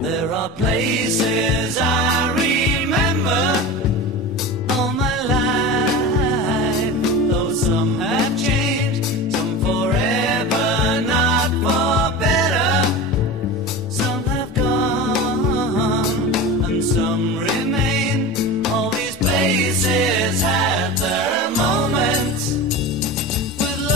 There are places I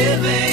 living.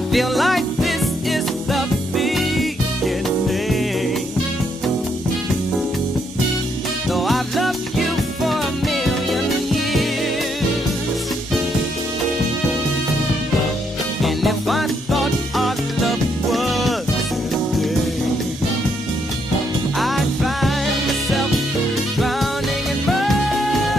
I feel like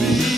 must